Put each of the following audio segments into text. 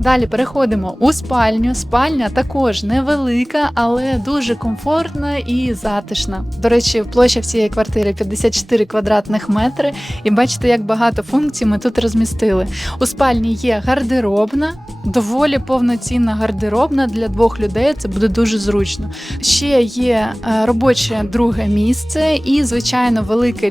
Далі переходимо у спальню. Спальня також невелика, але дуже комфортна і затишна. До речі, площа всієї квартири 54 квадратних метри. І бачите, як багато функцій ми тут розмістили. У спальні є гардеробна, доволі повноцінна гардеробна для двох людей. Це буде дуже зручно. Ще є е, робоче друге місце і, звичайно, велике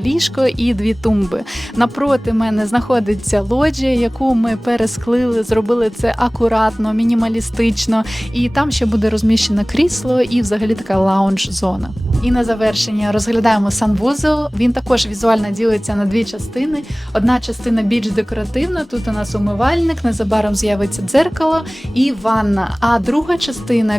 ліжко і дві тумби. Напроти мене знаходиться лоджія, яку ми пересклили, зробили це акуратно, мінімалістично. І там ще буде розміщено крісло і взагалі така лаунж-зона. І на завершення розглядаємо санвузол. Він також візуально ділиться на дві частини. Одна частина більш декоративна. Тут у нас умивальник, незабаром з'явиться дзеркало і ванна. А друга частина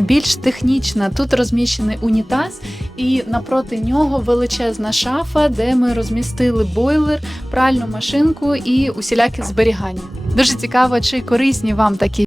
більш технічна. Тут розміщений унітаз, і напроти нього величезна шафа, де ми розмістили бойлер, пральну машинку і усілякі зберігання. Дуже цікаво, чи корисні вам такі